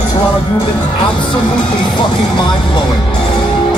White Toronto Group been absolutely fucking mind-blowing.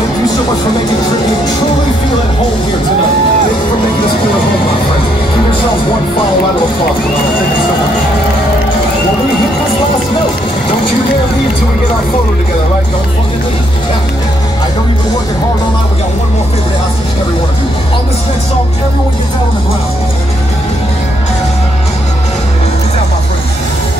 Thank you so much for making sure you truly feel at home here tonight. Thank you for making us feel at home, my friends. Give yourselves one final round of applause